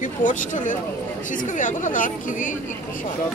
Какви плочета, ли? Ще искам ягода над киви и коша.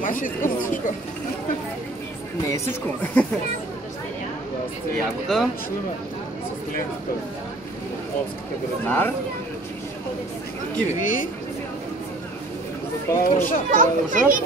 Ма ще искам всичко. Не е всичко. Ягода, нар, киви. Киви, Коша. коша.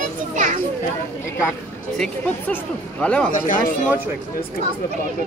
Е как? Всеки път също. Два лева, нали знаеш, че си мой човек?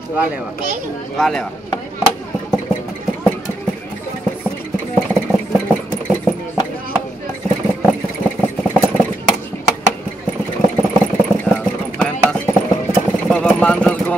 Два лева. Два лева.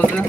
Грозде.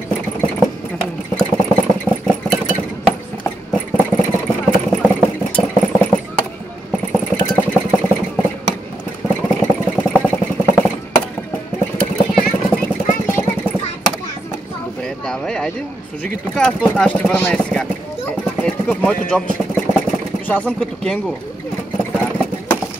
Добре, давай, айде, служи ги тук, аз, аз ще върна е сега. Е, е тук в моето джобче. Виж, аз съм като кенгуру. Да.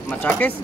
Ма чакай си.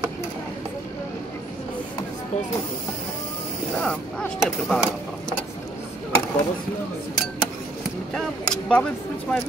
Да, аз ще я прибавя на това. Babę prócz małych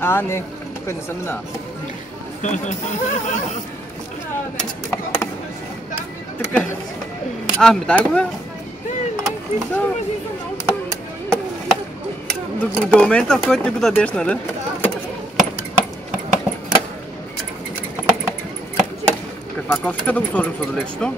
А, не, тук не съм минала. Тук. А, ми дай го бе. До, до момента, в който ти го дадеш, нали? Каква кофика да го сложим с олекчето?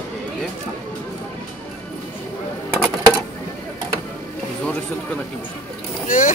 Окей. Изложих се тук на хлебчето. Е,